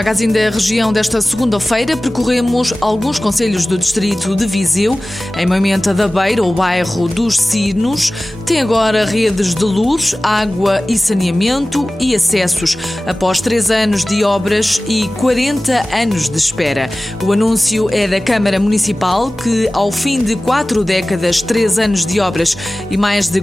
Magazine da Região desta segunda-feira percorremos alguns conselhos do distrito de Viseu. Em Moimenta da Beira, o bairro dos Sinos, tem agora redes de luz, água e saneamento e acessos, após três anos de obras e 40 anos de espera. O anúncio é da Câmara Municipal que, ao fim de quatro décadas, três anos de obras e mais de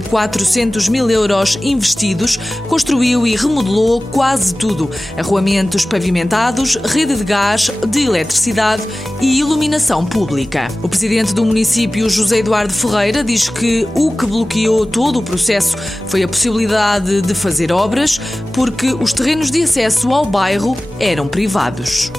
400 mil euros investidos, construiu e remodelou quase tudo. Arruamentos pavimentados rede de gás, de eletricidade e iluminação pública. O presidente do município, José Eduardo Ferreira, diz que o que bloqueou todo o processo foi a possibilidade de fazer obras, porque os terrenos de acesso ao bairro eram privados.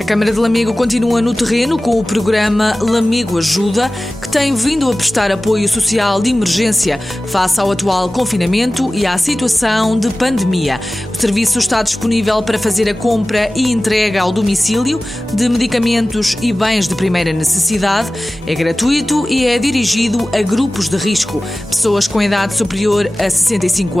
A Câmara de Lamego continua no terreno com o programa Lamego Ajuda, que tem vindo a prestar apoio social de emergência face ao atual confinamento e à situação de pandemia. O serviço está disponível para fazer a compra e entrega ao domicílio de medicamentos e bens de primeira necessidade. É gratuito e é dirigido a grupos de risco, pessoas com idade superior a 65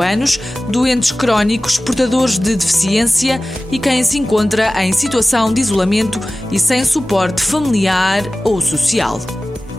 anos, doentes crónicos, portadores de deficiência e quem se encontra em situação de isolamento isolamento e sem suporte familiar ou social.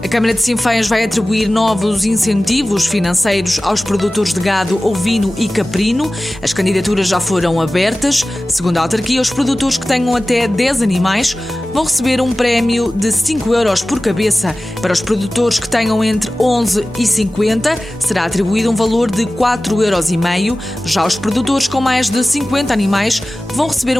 A Câmara de Sinfãs vai atribuir novos incentivos financeiros aos produtores de gado ovino e caprino. As candidaturas já foram abertas. Segundo a autarquia, os produtores que tenham até 10 animais vão receber um prémio de 5 euros por cabeça. Para os produtores que tenham entre 11 e 50, será atribuído um valor de 4,5 euros. Já os produtores com mais de 50 animais vão receber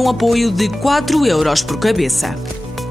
um apoio de 4 euros por cabeça.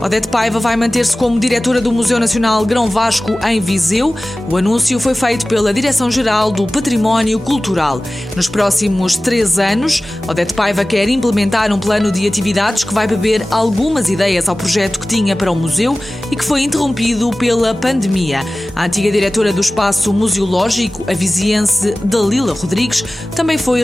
Odete Paiva vai manter-se como diretora do Museu Nacional Grão Vasco em Viseu. O anúncio foi feito pela Direção-Geral do Património Cultural. Nos próximos três anos, Odete Paiva quer implementar um plano de atividades que vai beber algumas ideias ao projeto que tinha para o museu e que foi interrompido pela pandemia. A antiga diretora do espaço museológico, a viziense Dalila Rodrigues, também foi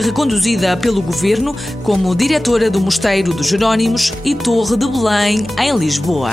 reconduzida pelo governo como diretora do Mosteiro dos Jerónimos e Torre de Belém, em Lisboa. Lisboa.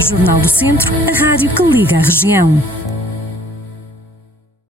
Jornal do Centro, a rádio que liga a região.